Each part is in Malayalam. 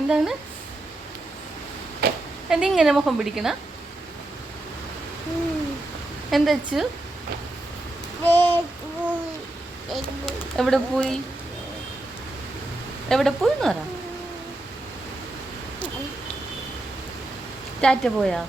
എന്താണ്? എന്താ ഇങ്ങനെ മുഖം പിടിക്കണ? എന്താ അച്ചു? എവിടെ പോയി എവിടെ പോയി എന്ന് പറ. ടാറ്റ പോയാ?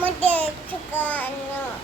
表使うの。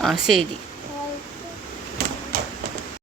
あ、整理。